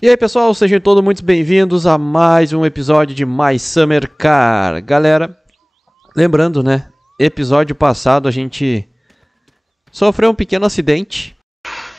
E aí pessoal, sejam todos muito bem-vindos a mais um episódio de My Summer Car. Galera, lembrando, né? Episódio passado a gente sofreu um pequeno acidente.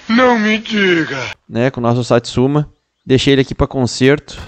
Não me diga! Né, com o nosso Satsuma. Deixei ele aqui para conserto.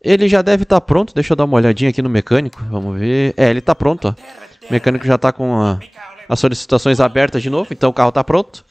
Ele já deve estar tá pronto, deixa eu dar uma olhadinha aqui no mecânico, vamos ver. É, ele tá pronto, ó. O mecânico já tá com a, as solicitações abertas de novo, então o carro tá pronto.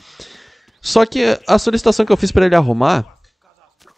Só que a solicitação que eu fiz para ele arrumar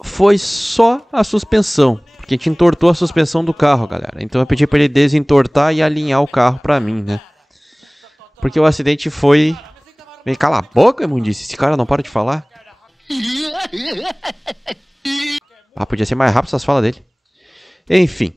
foi só a suspensão. Porque a gente entortou a suspensão do carro, galera. Então eu pedi para ele desentortar e alinhar o carro para mim, né? Porque o acidente foi... Vem, cala a boca, imundice. Esse cara não para de falar. Ah, podia ser mais rápido essas falas dele. Enfim,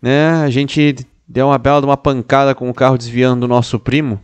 né? A gente deu uma bela de uma pancada com o carro desviando do nosso primo.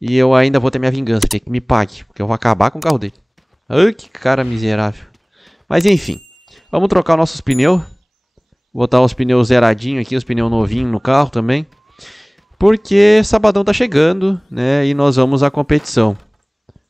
E eu ainda vou ter minha vingança, tem que me pague, porque eu vou acabar com o carro dele. Ai, que cara miserável. Mas enfim, vamos trocar nossos pneus. Botar os pneus zeradinhos aqui, os pneus novinhos no carro também. Porque sabadão tá chegando, né? E nós vamos à competição.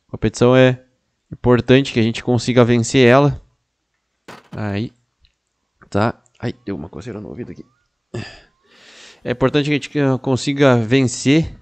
A competição é importante que a gente consiga vencer ela. Aí. Tá. Ai, deu uma coceira no ouvido aqui. É importante que a gente consiga vencer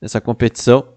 essa competição.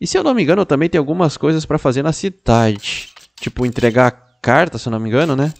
E se eu não me engano, também tem algumas coisas para fazer na cidade. Tipo, entregar carta, se eu não me engano, né?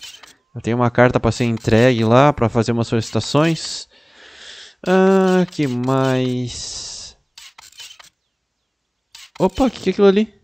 Eu tenho uma carta para ser entregue lá, para fazer umas solicitações. Ah, que mais? Opa, o que, que é aquilo ali?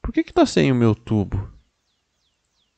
Por que que tá sem o meu tubo?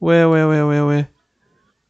Ué, ué, ué, ué, ué.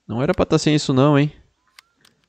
Não era pra estar tá sem isso não, hein?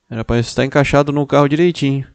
Era pra estar encaixado no carro direitinho.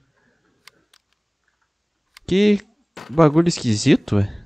Que bagulho esquisito, ué.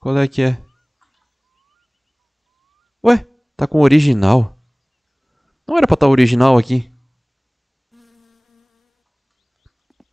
Qual é que é? Ué, tá com original. Não era pra estar tá original aqui.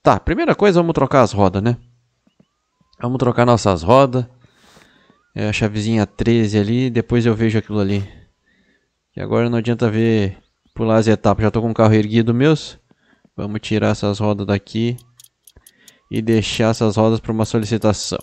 Tá, primeira coisa, vamos trocar as rodas, né? Vamos trocar nossas rodas. É a chavezinha 13 ali, depois eu vejo aquilo ali. E agora não adianta ver pular as etapas. Já tô com o carro erguido meus. Vamos tirar essas rodas daqui. E deixar essas rodas para uma solicitação.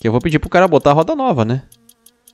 Que eu vou pedir pro cara botar a roda nova, né?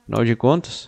Afinal de contas,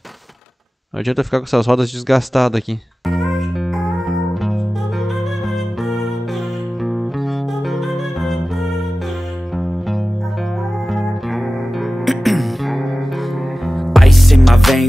não adianta ficar com essas rodas desgastadas aqui.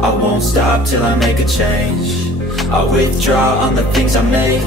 I won't stop till I make a change. I withdraw on the things I make.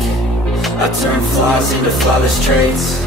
I turn flaws into flawless traits.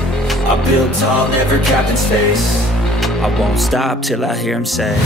I build tall, never capped in space. I won't stop till I hear him say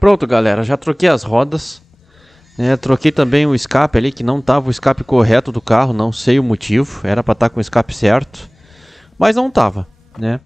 Pronto galera, já troquei as rodas é, troquei também o escape ali, que não estava o escape correto do carro, não sei o motivo, era para estar tá com o escape certo, mas não estava, né?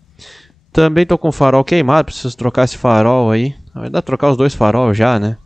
Também tô com o farol queimado, preciso trocar esse farol aí. Vai dar trocar os dois farol já, né?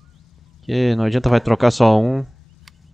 Que não adianta vai trocar só um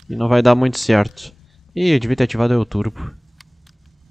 e não vai dar muito certo. Ih, eu devia ter ativado o turbo.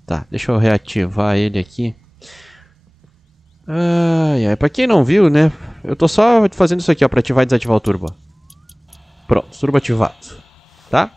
Tá, deixa eu reativar ele aqui. Ai, ai, pra quem não viu, né? Eu tô só fazendo isso aqui, ó, pra ativar e desativar o turbo. Pronto, turbo ativado. Tá?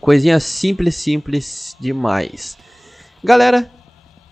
Coisinha simples, simples demais. Galera,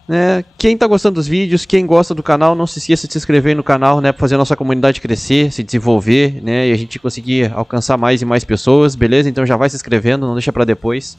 né, quem tá gostando dos vídeos, quem gosta do canal, não se esqueça de se inscrever no canal, né, para fazer a nossa comunidade crescer, se desenvolver, né, e a gente conseguir alcançar mais e mais pessoas, beleza? Então já vai se inscrevendo, não deixa para depois.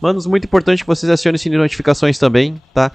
Manos, muito importante que vocês acionem o sininho de notificações também, tá?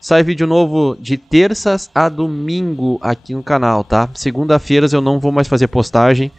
Sai vídeo novo de terças a domingo aqui no canal, tá? Segunda-feiras eu não vou mais fazer postagem,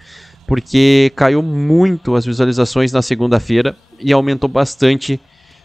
porque caiu muito as visualizações na segunda-feira e aumentou bastante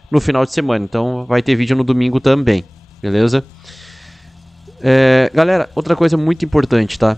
no final de semana. Então vai ter vídeo no domingo também, beleza? É, galera, outra coisa muito importante, tá?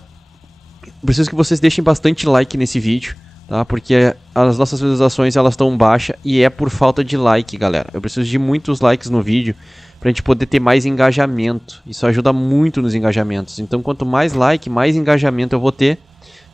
Preciso que vocês deixem bastante like nesse vídeo, tá? Porque as nossas visualizações elas estão baixas e é por falta de like, galera. Eu preciso de muitos likes no vídeo pra gente poder ter mais engajamento. Isso ajuda muito nos engajamentos. Então, quanto mais like, mais engajamento eu vou ter,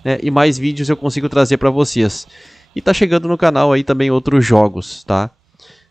né? E mais vídeos eu consigo trazer para vocês. E tá chegando no canal aí também outros jogos, tá?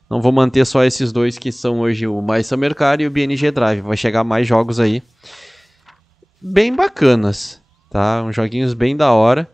Não vou manter só esses dois que são hoje o Mais Summer Car e o BNG Drive. Vai chegar mais jogos aí. Bem bacanas, tá? Uns joguinhos bem da hora.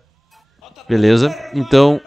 Beleza? Então,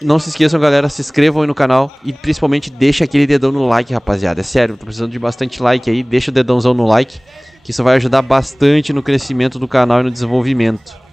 não se esqueçam, galera, se inscrevam aí no canal e principalmente deixa aquele dedão no like, rapaziada. É sério, tô precisando de bastante like aí. Deixa o dedãozão no like, que isso vai ajudar bastante no crescimento do canal e no desenvolvimento.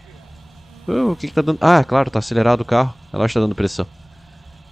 Uh, o que, que tá dando? Ah, claro, tá acelerado o carro. A loja tá dando pressão.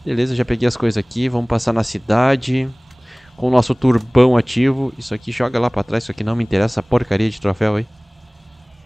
Beleza, já peguei as coisas aqui. Vamos passar na cidade. Com o nosso turbão ativo. Isso aqui joga lá pra trás. Isso aqui não me interessa. Essa porcaria de troféu aí.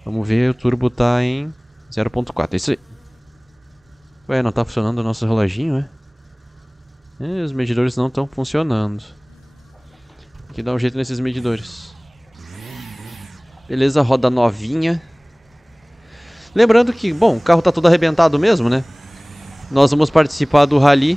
Vamos ver. O turbo tá em 0.4. É isso aí. Ué, não tá funcionando o nosso reloginho, é? é os medidores não estão funcionando. Tem que dar um jeito nesses medidores. Beleza, roda novinha. Lembrando que, bom, o carro tá todo arrebentado mesmo, né? Nós vamos participar do rally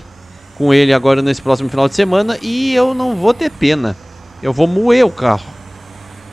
com ele agora nesse próximo final de semana e eu não vou ter pena. Eu vou moer o carro.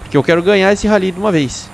Porque eu quero ganhar esse rally de uma vez.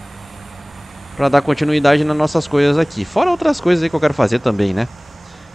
Pra dar continuidade nas nossas coisas aqui. Fora outras coisas aí que eu quero fazer também, né?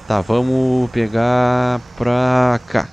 Tá, vamos pegar pra cá.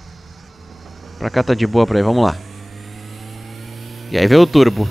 Pra cá tá de boa pra aí, vamos lá. E aí veio o turbo.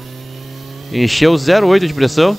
Encheu 0,8 de pressão.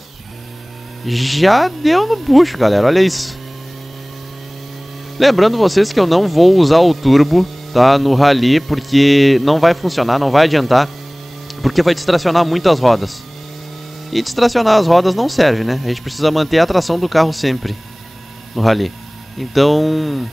Já deu no bucho, galera. Olha isso. Lembrando vocês que eu não vou usar o turbo, tá, no rally, porque não vai funcionar, não vai adiantar, porque vai distracionar muito as rodas. E distracionar as rodas não serve, né? A gente precisa manter a tração do carro sempre no rally. Então,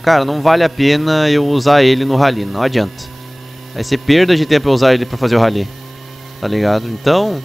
cara, não vale a pena eu usar ele no rally, não adianta. Vai ser perda de tempo eu usar ele pra fazer o rally. Tá ligado? Então,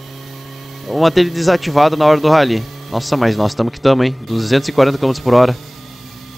vou manter ele desativado na hora do rally. Nossa, mas nós estamos que estamos, hein? 240 km por hora.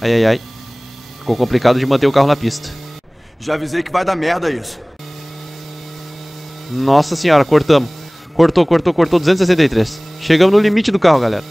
Ai, ai, ai. Ficou complicado de manter o carro na pista. Já avisei que vai dar merda isso. Nossa senhora, cortamos. Cortou, cortou, cortou 263. Chegamos no limite do carro, galera.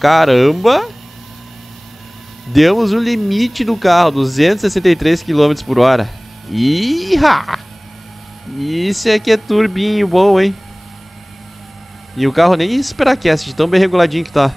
Caramba! Demos o limite do carro, 263 km por hora. Iha! Isso é que é turbinho bom, hein? E o carro nem superaquece, de tão bem reguladinho que tá.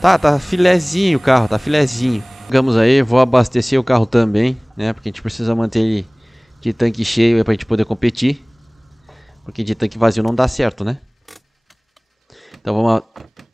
Tá, tá filezinho o carro, tá filezinho. Chegamos aí, vou abastecer o carro também, né? Porque a gente precisa manter ele de tanque cheio para a gente poder competir. Porque de tanque vazio não dá certo, né? Então vamos...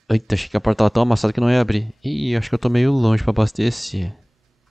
Eita, achei que a porta estava tão amassada que não ia abrir. Ih, acho que eu tô meio longe para abastecer.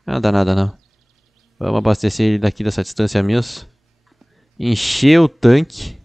Não dá nada não. Vamos abastecer ele daqui dessa distância mesmo. Encher o tanque.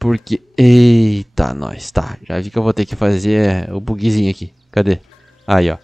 Porque... Eita, nós. Tá, já vi que eu vou ter que fazer o bugzinho aqui. Cadê? Aí, ó.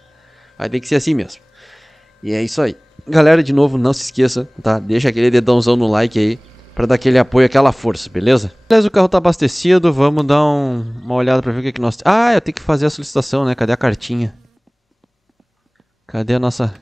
Vai ter que ser assim mesmo. E é isso aí. Galera, de novo, não se esqueça, tá? Deixa aquele dedãozão no like aí. Pra dar aquele apoio, aquela força, beleza? Beleza, o carro tá abastecido. Vamos dar um, uma olhada pra ver o que, que nós... Ah, eu tenho que fazer a solicitação, né? Cadê a cartinha? Cadê a nossa...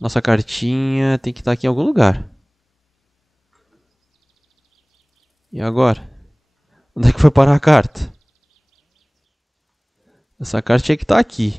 Nossa cartinha? Tem que estar tá aqui em algum lugar. E agora? Onde é que foi parar a carta? Essa carta tinha que estar tá aqui.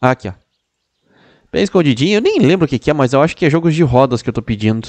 Ah, aqui, ó. Bem escondidinho. Eu nem lembro o que, que é, mas eu acho que é jogos de rodas que eu tô pedindo.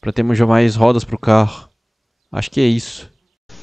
Pra termos mais rodas pro carro. Acho que é isso.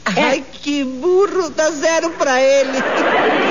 Ai, que burro! Dá zero pra ele!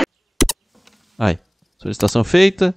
Aí. Solicitação feita.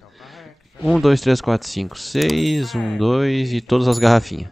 1, 2, 3, 4, 5, 6. 1, 2 e todas as garrafinhas.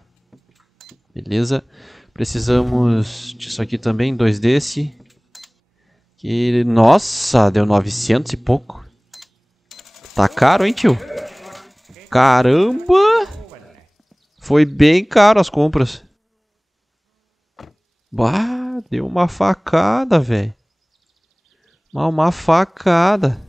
Beleza. Precisamos disso aqui também. Dois desse. Que, nossa, deu 900 e pouco. Tá caro, hein, tio? Caramba! Foi bem caro as compras. Bah, deu uma facada, velho. Uma, uma facada.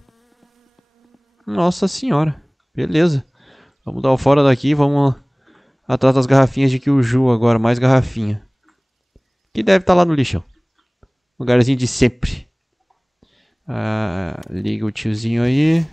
Nossa senhora. Beleza. Vamos dar o fora daqui vamos atrás das garrafinhas de Kyuju agora. Mais garrafinha. Que deve estar tá lá no lixão. Lugarzinho de sempre. Ah, liga o tiozinho aí.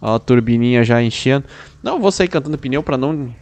Ó, a turbininha já enchendo. Não vou sair cantando pneu pra não...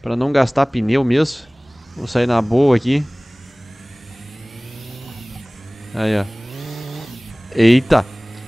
Pra não gastar pneu mesmo. Vou sair na boa aqui. Aí, ó. Eita.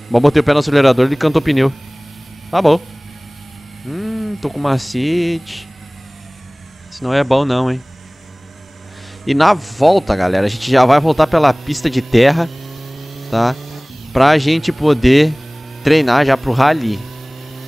Mas botei o pé no acelerador e ele cantou pneu. Tá bom. Hum, tô com macete. Isso não é bom não, hein. E na volta, galera, a gente já vai voltar pela pista de terra, tá? Pra gente poder treinar já pro rally.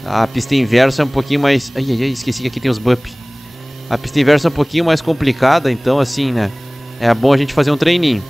A pista inversa é um pouquinho mais... Ai, ai, ai, esqueci que aqui tem os bup. A pista inversa é um pouquinho mais complicada, então assim, né? É bom a gente fazer um treininho.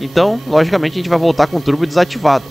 Então, logicamente, a gente vai voltar com o turbo desativado.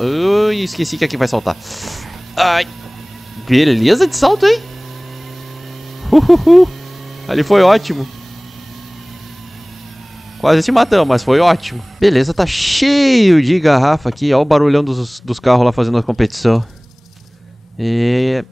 Ai, esqueci que aqui vai saltar. Ai. Beleza de salto, hein? Uhuhu. Ali foi ótimo. Quase se matamos, mas foi ótimo. Beleza, tá cheio de garrafa aqui. Olha o barulhão dos, dos carros lá fazendo a competição. E...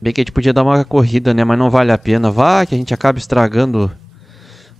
Bem que a gente podia dar uma corrida, né? Mas não vale a pena. Vá que a gente acaba estragando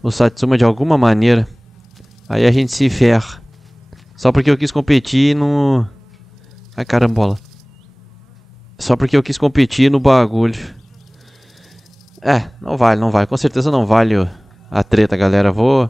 o Satsuma de alguma maneira. Aí a gente se ferra. Só porque eu quis competir no... Ai, carambola. Só porque eu quis competir no bagulho. É, não vale, não vale. Com certeza não vale a treta, galera. Vou...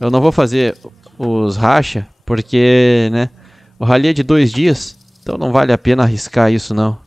Eu não vou fazer os racha, porque, né? O rally é de dois dias, então não vale a pena arriscar isso, não.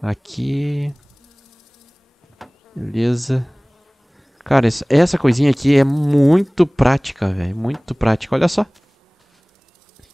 Aqui... Beleza. Cara, essa coisinha aqui é muito prática, velho. Muito prática. Olha só.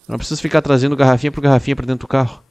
Não preciso ficar trazendo garrafinha por garrafinha pra dentro do carro.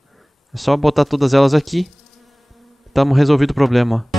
É só botar todas elas aqui. Tamo resolvido o problema, ó.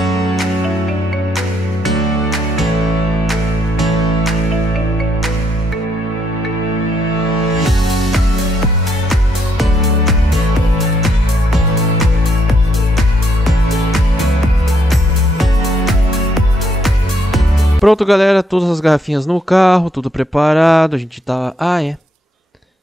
Pronto, galera, todas as garrafinhas no carro, tudo preparado, a gente tá... Ah, é.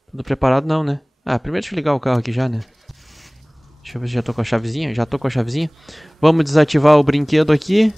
Tudo preparado não, né? Ah, primeiro deixa eu ligar o carro aqui já, né? Deixa eu ver se já tô com a chavezinha. Já tô com a chavezinha. Vamos desativar o brinquedo aqui.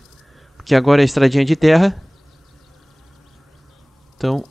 Porque agora é estradinha de terra. Então,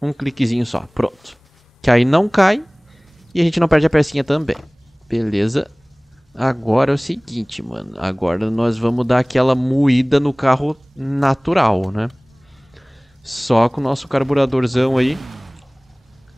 um cliquezinho só. Pronto. Que aí não cai. E a gente não perde a pecinha também. Beleza. Agora é o seguinte, mano. Agora nós vamos dar aquela moída no carro natural, né? Só com o nosso carburadorzão aí.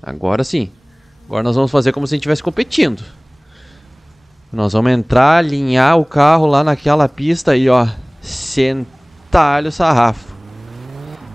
Agora sim. Agora nós vamos fazer como se a gente estivesse competindo. Nós vamos entrar, alinhar o carro lá naquela pista e ó, sentar o sarrafo.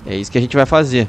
É isso que a gente vai fazer.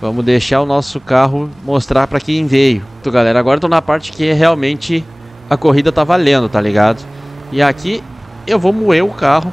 Vamos deixar o nosso carro mostrar para quem veio. Então, galera, agora estou na parte que é realmente a corrida tá valendo, tá ligado? E aqui eu vou moer o carro,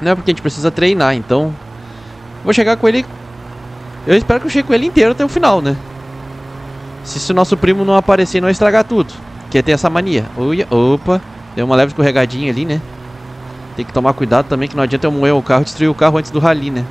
né? Porque a gente precisa treinar, então vou chegar com ele. Eu espero que eu chegue com ele inteiro até o final, né? Se o nosso primo não aparecer não estragar tudo. Que tem essa mania. Uia, opa, deu uma leve escorregadinha ali, né? Tem que tomar cuidado também que não adianta eu moer o carro e destruir o carro antes do rally, né?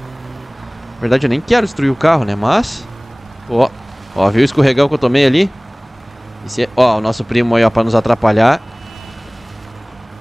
Na verdade eu nem quero destruir o carro, né? Mas... Ó, ó, viu o escorregão que eu tomei ali? Esse é, ó, o nosso primo aí, ó, pra nos atrapalhar.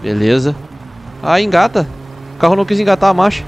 Beleza. Ah, engata. O carro não quis engatar a marcha.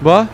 Boa.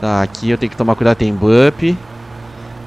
Tá, aqui eu tenho que tomar cuidado, tem bump.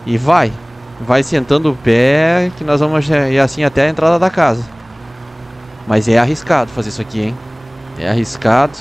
E vai. Vai sentando o pé, que nós vamos ir assim até a entrada da casa. Mas é arriscado fazer isso aqui, hein? É arriscado.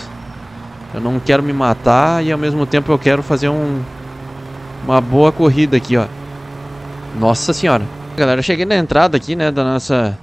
Eu não quero me matar e ao mesmo tempo eu quero fazer um... Uma boa corrida aqui, ó. Nossa senhora. Galera, eu cheguei na entrada aqui, né, da nossa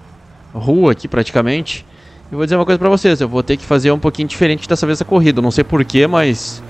rua aqui praticamente. E vou dizer uma coisa pra vocês, eu vou ter que fazer um pouquinho diferente dessa vez a corrida. Não sei porquê, mas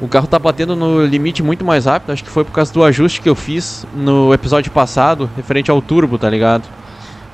o carro tá batendo no limite muito mais rápido. Acho que foi por causa do ajuste que eu fiz no episódio passado, referente ao turbo, tá ligado?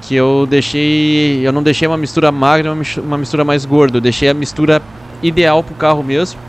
Que eu deixei. Eu não deixei uma mistura magra, uma mistura mais gorda. Eu deixei a mistura ideal pro carro mesmo.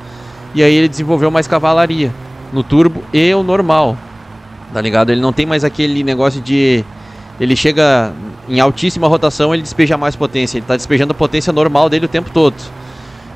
E aí ele desenvolveu mais cavalaria no turbo e o normal. Tá ligado? Ele não tem mais aquele negócio de. Ele chega em altíssima rotação, ele despeja mais potência. Ele tá despejando a potência normal dele o tempo todo.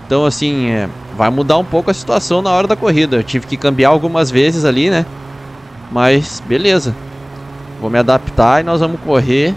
Então, assim, é, vai mudar um pouco a situação na hora da corrida. Eu tive que cambiar algumas vezes ali, né? Mas, beleza. Vou me adaptar e nós vamos correr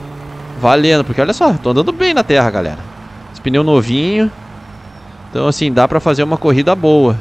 valendo. Porque olha só, tô andando bem na terra, galera. Esse pneu novinho. Então, assim, dá pra fazer uma corrida boa.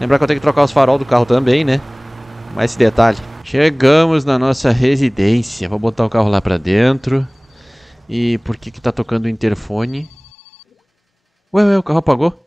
Lembrar que eu tenho que trocar os farol do carro também, né? mais esse detalhe. Chegamos na nossa residência. Vou botar o carro lá pra dentro. E por que que tá tocando o interfone? Ué, ué, o carro apagou?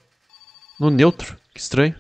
No neutro? Que estranho.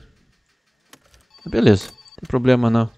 Beleza, não tem problema não.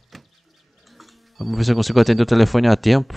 Vamos ver se eu consigo atender o telefone a tempo.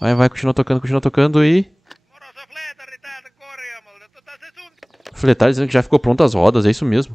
Vai, vai, continua tocando, continua tocando e... Fletar dizendo que já ficou pronto as rodas, é isso mesmo.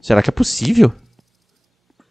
Será que é possível?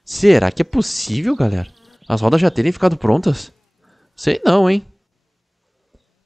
Será que é possível, galera? As rodas já terem ficado prontas? Sei não, hein?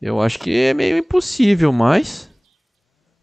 Eu acho que é meio impossível, mas...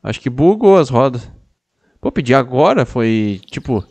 Acho que bugou as rodas. Pô, pedir agora foi, tipo...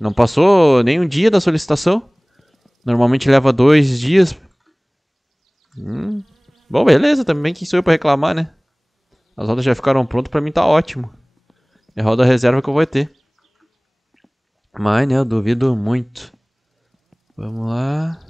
Não passou nem um dia da solicitação. Normalmente leva dois dias. Hum. Bom, beleza, também quem sou eu pra reclamar, né? As rodas já ficaram prontas, pra mim tá ótimo. É a roda reserva que eu vou ter. Mas, né, eu duvido muito. Vamos lá.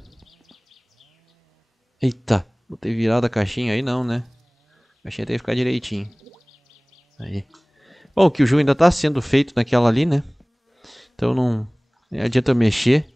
Eita, botei virada a caixinha aí não, né? A caixinha tem que ficar direitinho. Aí. Bom, que o jogo ainda tá sendo feito naquela ali, né? Então não, não adianta eu mexer.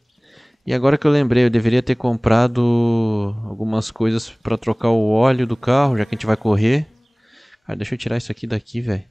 E agora que eu lembrei, eu deveria ter comprado algumas coisas para trocar o óleo do carro, já que a gente vai correr. Cara, deixa eu tirar isso aqui daqui, velho.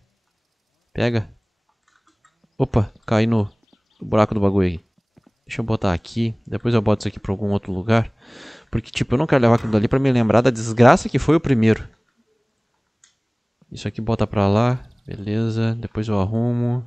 Pega. Opa, caí no, no, buraco do bagulho aí. Deixa eu botar aqui. Depois eu boto isso aqui pra algum outro lugar. Porque, tipo, eu não quero levar aquilo dali pra me lembrar da desgraça que foi o primeiro. Isso aqui bota pra lá. Beleza. Depois eu arrumo.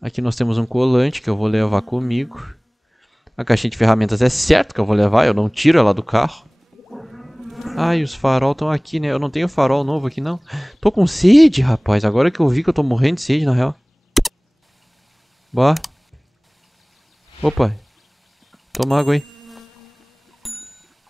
Aqui nós temos um colante que eu vou levar comigo. A caixinha de ferramentas é certo que eu vou levar. Eu não tiro ela do carro. Ai, os farol estão aqui, né? Eu não tenho farol novo aqui, não. Tô com sede, rapaz. Agora que eu vi que eu tô morrendo de sede, na real. Bah. Opa. Toma água aí.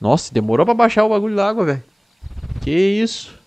Nossa, demorou pra baixar o bagulho da água, velho. Que isso.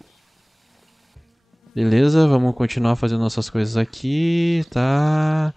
Beleza, vamos continuar fazendo nossas coisas aqui. Tá.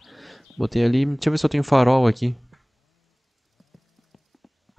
Botei ali. Deixa eu ver se eu tenho farol aqui.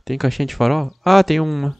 Tem caixinha de farol? Ah, tem uma.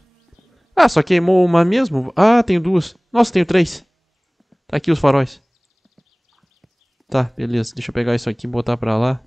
Ah, só queimou uma mesmo? Ah, tenho duas. Nossa, tenho três. Tá aqui os faróis. Tá, beleza. Deixa eu pegar isso aqui e botar pra lá.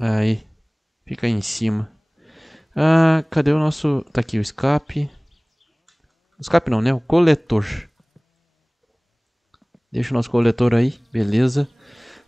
Aí. Fica aí em cima. Ah, cadê o nosso... Tá aqui o escape. O escape não, né? O coletor. Deixa o nosso coletor aí. Beleza.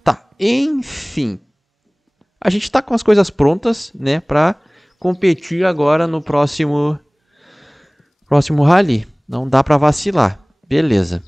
Tá, enfim. A gente tá com as coisas prontas, né? Pra competir agora no próximo próximo rally. Não dá para vacilar. Beleza.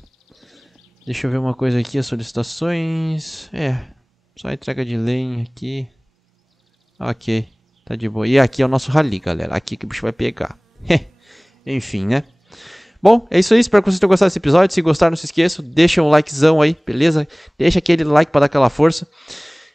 Deixa eu ver uma coisa aqui, as solicitações. É, só entrega de lenha aqui. Ok, tá de boa. E aqui é o nosso rally, galera. Aqui que o bicho vai pegar. Enfim, né? Bom, é isso aí. Espero que vocês tenham gostado desse episódio. Se gostaram, não se esqueçam. Deixa um likezão aí, beleza? Deixa aquele like para dar aquela força.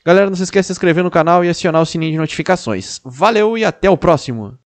Galera, não se esqueça de se inscrever no canal e acionar o sininho de notificações. Valeu e até o próximo!